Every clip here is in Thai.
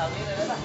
ถวนี้เลยได้ป่ะ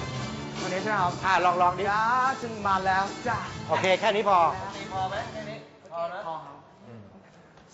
วันนี้ใช่ไหมครับอ่าลองลองดิจ้าจึงมาแล้วจ้าโอเค แค่นี้พอตีพอไหมแค่นี้พอนะพอครับ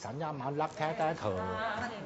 สัญญามันรักแท้แต่เธอ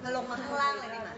มาลงมาข้างล่างเลยดีไหม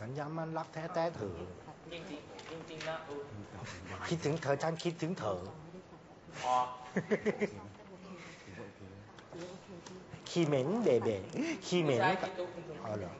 สัญญามันรักแท้แต่เธอจ ริงจริงจริงจริงๆนะดูคิดถึงเธอฉันคิดถึงเธอพอขี้เหม็นเบเบขี้เหม็นใช่คิดตุ๊กอ๋อเหรอ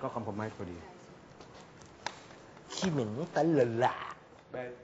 ก็คอมโพมไพอดีขี้เหม็นตะละละ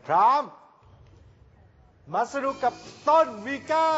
พร้อม มาสนุกกับต้นวีเก้า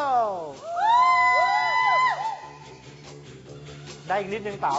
ได้อีกนิดนึงเต๋า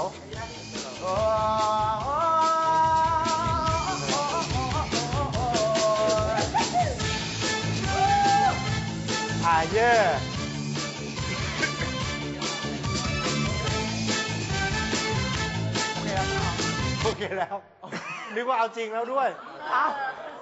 อ่าเย่โอเคแล้ว นึกว่าเอาจริงแล้วด้วยอ้าว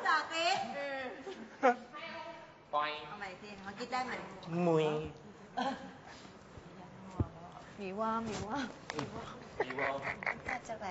จากเอ๊ะปล่อยเอาใหม่สิมาคิดได้ไหมมุยมีว่ามีว่ามีวอลน่าจะไป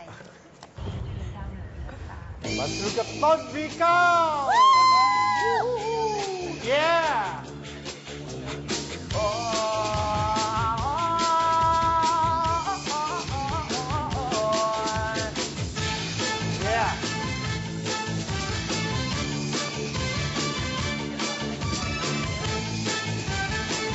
มาสนุกกับต้นวีเก้า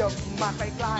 ยกมาไกล้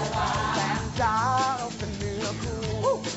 ๆแสนจ้าเราเป็นเนื้อคู่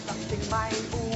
ตั้งจริงไม่อู้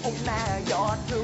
โอ้แม่ยอดดู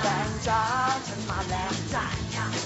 แสนจ้าฉันมาแล้วจ้า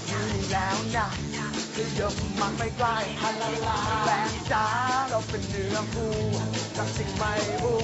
จึงมีแล้วนะขยับมาไกล้ๆแสนจ้าเราเป็นเนื้อคู่ตั้งจริงไม่อู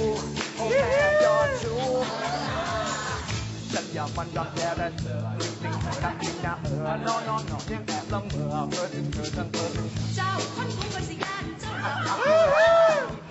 ฉันยากมันรักแย่แต่เธอจริงๆรักจริงนะเออนอนนอนนอนยังแอบละเมอเพ้อถึงเธอทั้งเพ้อถึงเจ้าคนคงเป็นสิงานเจ้าเจ้า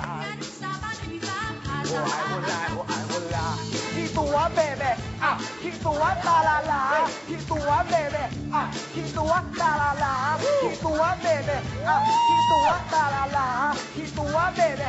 ตายงานสาบานไม่มีฟ้าผ่าโอ้สาไอ้โอ้ลาโอ้ไอ้โอ้ลาที่ตัวเบเบอะที่ตัวตาลาลาที่ตัวเบเบอะที่ตัวตาลาลาที่ตัวเบเบอะที่ตัวตาลาลาที่ตัวเบเบ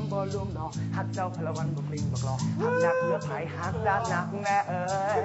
กที่ดิสกรรมบอลลูมเนาะฮักเจ้าพลวันบุกลิงบอกรอฮักนักเลือไผ่ฮักดานนักแน่เอ้ย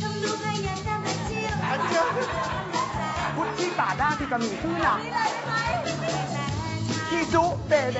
ทำดูกให้ยังดำและเจียวอันเดียวพุทธิตาด้าที่กระมีชื่อหนักคิจุเบเบ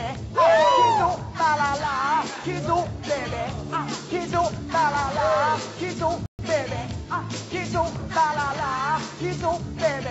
คิจุตาลาลาคิจุเบเบอะคิจุตาลาลาคิจุเบเบอะคิจุตาลาลาคิจุเบเบ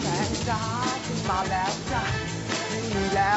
แฟนจ้าขึ้นมาแล้วจ้า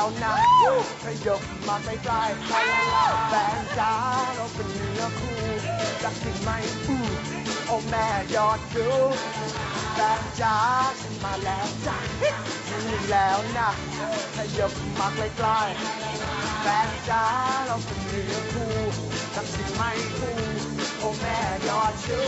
แล้วนะขยบมาใกล้ๆแฟนจ้าเราเป็นเนื้อคู่จากสิ่งไม่โอ้แม่ยอดดูแฟนจ้าฉันมาแล้วจ้ามีแล้วนะขยบมาใกล้ๆแฟนจ้าเราเป็นเนื้อคู่จักสิ่งไม่คู่โอ้แม่ยอดดู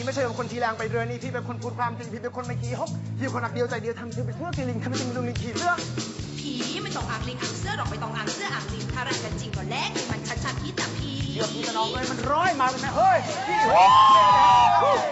พี่ไม่ใช่เป็นคนทีแรงไปเรือนี่พี่เป็นคนพูดความจริงพี่เป็นคนไม่ขี้ฮกพี่คนหนักเดียวใจเดียวทำเธอเป็นเพื่อกิลิงทำไมจึงดูลิงขี้เรื่องผีไม่ต้องอ่างลิงอ่างเสื้อหรอกไม่ต้องอ่างเสื้ออ่างลิงถ้ารักกันจริงก็แลกให้มันชัดๆที่ตาผีเดี๋ยวพี่จะน้องเลยมันร้อยมาเลยนะเฮ้ยพี่ฮก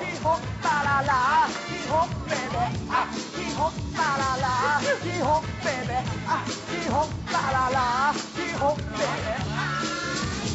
พี่ฮกตาลาลาพี่ฮกเบเบอะพี่ฮกตาลาลาพี่ฮกเบเบอะพี่ฮกตาลาลาพี่ฮกเบเบ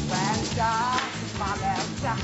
แฟนจ้ามาแล้วจ้ะ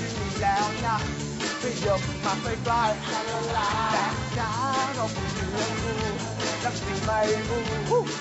มีแล้วนะ ขยบมาใกล้ๆแฟนจ้าเราเป็นเพื่อนคู่รักสิ่งไม่รู้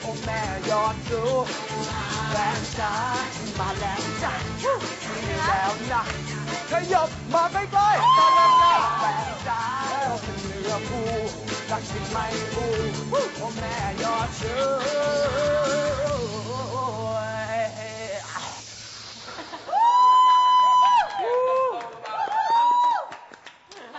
โอ้แม่ยอดดูแฟนจ้ามาแล้วจ้ะมีแล้วนะขยบมาใกล้ๆตาลาลาแฟนจ้าเราเป็นเรือคู่รักสิ่งไม่รู้โอ้แม่ยอดดู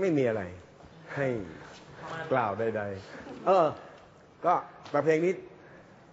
ไม่มีอะไร ให้กล่าวใดๆ เออ ก็แต่เพลงนี้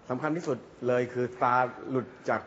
สำคัญที่สุดเลยคือตาหลุดจาก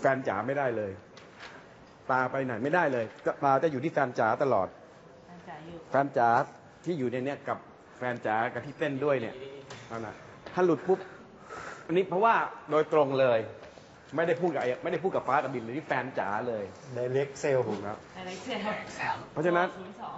แฟนจ๋าไม่ได้เลย ตาไปไหนไม่ได้เลยก็ตาจะอยู่ที่แฟนจ๋าตลอดอแฟนจ๋าที่อยู่ในเนี้ยกับแฟนจ๋ากับที่เต้นด้วยเนี่ยนั่นน่ะถ้าหลุดปุ๊บอันนี้เพราะว่าโดยตรงเลย ไม่ได้พูดกับไอ้ไม่ได้พูดกับฟ้ากับดินเลยที่แฟนจ๋าเลย direct sale ถูกครับเพราะฉะนั้น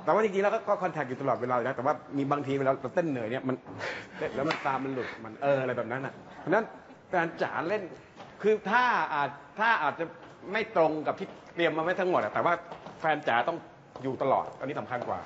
แต่ว่าจริงๆแล้วก็คอนแทคอยู่ตลอดเวลาอยู่นะแต่ว่ามีบางทีเวลาเราเต้นเหนื่อยเนี่ยมัน แล้วมันตามมันหลุดมันเอออะไรแบบนั้นอะเพราะฉะนั้นแฟนจ๋าเล่น คือถ้าอาจถ้าอาจจะไม่ตรงกับที่เตรียมมาไม่ทั้งหมดอะแต่ว่าแฟนจ๋าต้องอยู่ตลอด อันนี้สำคัญกว่า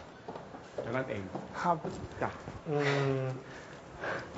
ดังนั้นเองครับจ้ะอืม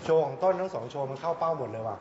โชว์ของต้นทั้งสองโชว์มันเข้าเป้าหมดเลยว่ะ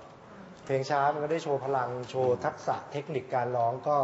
เพลงช้ามันก็ได้โชว์พลังโชว์ทักษะเทคนิคการร้องก็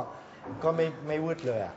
ก็ไม่ไม่วืดเลยอะ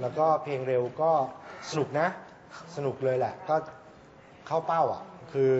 แล้วก็เพลงเร็วก็สนุกนะ สนุกเลยแหละ ก็เข้าเป้าอะ คือ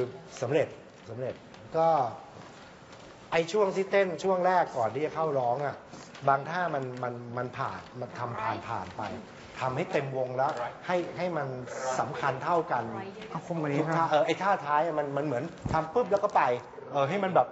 สำเร็จสำเร็จก็ไอช่วงที่เต้นช่วงแรกก่อนที่จะเข้าร้องอะ บางท่ามันมันมันผ่านมันทำผ่านผ่านไปทำให้เต็มวงแล้ว ให้ให้มันสำคัญเท่ากันเอาคมกว่านี้ทุกคท่ารับเออไอ้ท่าท้ายอะมันมันเหมือนทำปุ๊บแล้วก็ไป เออให้มันแบบ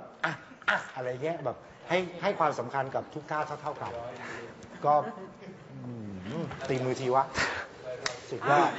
อะอะอะไรเงี้ยแบบให้ให้ความสำคัญกับทุกท่าเท่าเท่าๆกัน ก็อืมตีมือทีวะสุดยอด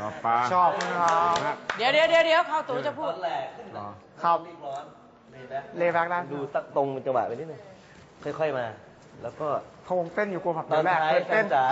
ต่อไปชอบครับเดี๋ยวเดี๋ยวเดี๋ยวเดี๋ยวเข้าตู่จะพูดครับเลแบ็กนะดูตั้งตรงจังหวะไปนิดนึงค่อยๆมา แล้วก็เขาวงเต้นอยู่กลัวผับตอนแรกท้ายเคยแฟเต้นนจ๋า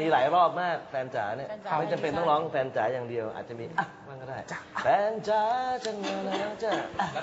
มีหลายรอบมากแฟนจ๋าเนี่ยแฟนจ๋า ไม่จำเป็นต้องร้องแฟนจ๋าอย่างเดียว อาจจะมีอะบ้างก็ได้แฟนจ๋าจะมาแล้วจ้ะ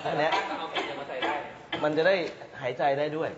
อันเนี้ยมันจะได้หายใจได้ด้วย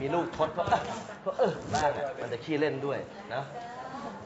มีลูกทดเพราะอะเพราะเออบ้างอะมันจะขี้เล่นด้วยนะ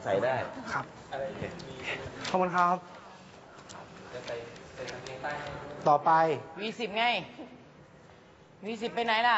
ใส่ได้ ครับขอบคุณครับ ต่อไป วีสิบไง วีสิบไปไหนล่ะ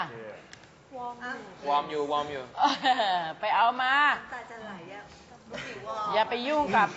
วอร์มอยู่ วอร์มอยู่ ไปเอามา ตาจะไหลอะลูกหมีว ออย่าไปยุ่งกับ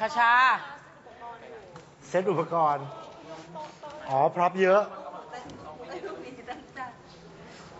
คาชา เซตอุปกรณ์ อ๋อ พร็อพเยอะลูกหมีตั้งตา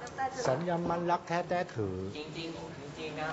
ตั้งตาจะสัญญามันรักแท้แต่ถือ จริงจริงๆจริงๆนะ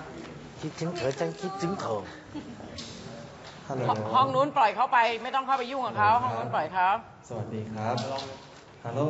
คิดถึงเธอฉันคิดถึงเธอฮัลโหลห้องนู้นปล่อยเขาไป ไม่ต้องเข้าไปยุ่งกับเขาห้องนู้นปล่อยเขาสวัสดีครับ ฮัลโหล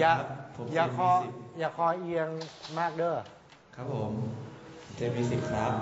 อย่าผมอย่าคอเจมส์อย่าคอเอียงมากเด้อครับผมเจมีสิบครับ